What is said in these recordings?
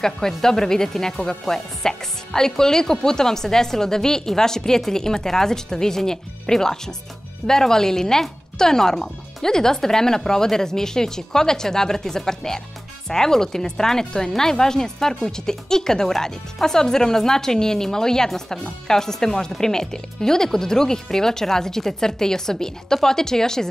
Kako je dobro videti nekoga ko je seksi. Ali koliko puta vam se desilo da vi i vaši prijatelji imate različito viđenje privlačnosti? Verovali ili ne, to je normalno. Ljudi dosta vremena provode razmišljajući koga će odabrati za partnera. Sa evolutivne strane to je najvažnija stvar koju ćete ikada uraditi. A s obzirom na značaj nije ni malo jednostavno, kao što ste možda primetili. Ljude kod drugih privlače različite crte i osobine. To potiče još iz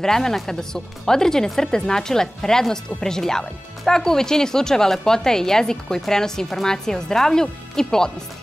vremena kada su određene crte značile prednost u preživljavanju. Tako u većini slučajeva lepota je jezik koji prenosi informacije o zdravlju i plodnosti.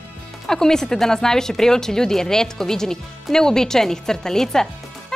Ako mislite da nas najviše privlače ljudi redko viđenih, neuobičajenih crta lica,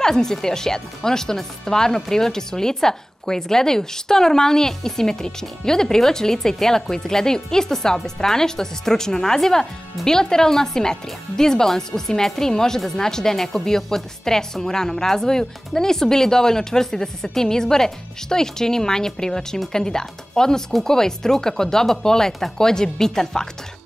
razmislite još jedno. Ono što nas stvarno privlači su lica koje izgledaju što normalnije i simetričnije. Ljude privlače lica i tela koji izgledaju isto sa obe strane, što se stručno naziva bilateralna simetrija. Disbalans u simetriji može da znači da je neko bio pod stresom u ranom razvoju, da nisu bili dovoljno čvrsti da se sa tim izbore, što ih čini manje privlačnim kandidatom. Odnos kukova i struka kod oba pola je takođe bitan faktor.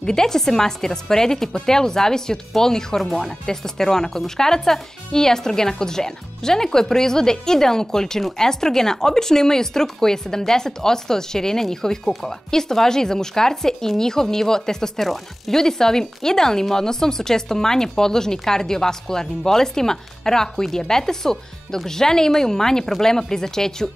Gde će se masti rasporediti po telu zavisi od polnih hormona, testosterona kod muškaraca i estrogena kod žena. Žene koje proizvode idealnu količinu estrogena obično imaju struk koji je 70% od širine njihovih kukova. Isto važi i za muškarce i njihov nivo testosterona. Ljudi sa ovim idealnim odnosom su često manje podložni kardiovaskularnim bolestima, raku i dijabetesu, dok žene imaju manje problema pri začeću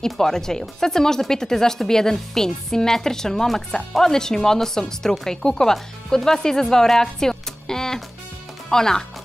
i porođaju. Sad se možda pitate zašto bi jedan fin, simetričan momak sa odličnim odnosom struka i kukova kod vas izazvao reakciju e, onako,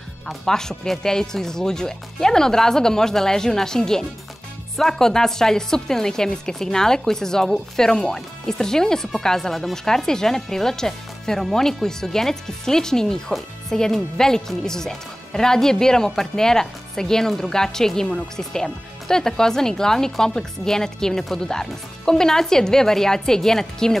a vašu prijateljicu izluđuje. Jedan od razloga možda leži u našim genima. Svaka od nas šalje suptilne hemijske signale koji se zovu feromoni. Istraživanja su pokazala da muškarci i žene privlače feromoni koji su genetski slični njihovi, sa jednim velikim izuzetkom. Radije biramo partnera sa genom drugačijeg imunog sistema, To je takozvani glavni kompleks gena tkivne podudarnosti. Kombinacija dve varijacije gena tkivne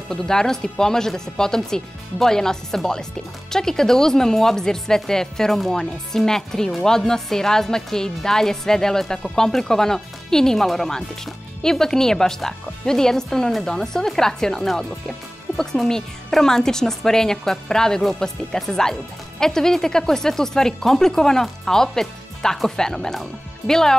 podudarnosti pomaže da se potomci bolje nose sa bolestima. Čak i kada uzmemo u obzir sve te feromone, simetriju, odnose i razmake i dalje sve deluje tako komplikovano i nimalo romantično. Ipak nije baš tako. Ljudi jednostavno ne donose uvek racionalne odluke. Ipak smo mi romantična stvorenja koja prave gluposti kad se zaljube. Eto vidite kako je sve tu stvari komplikovano, a opet tako fenomenalno. Bila je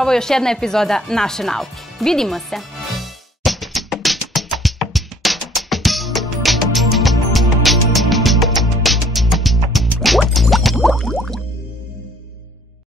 ovo još jedna epizoda naše nauke. Vidimo se!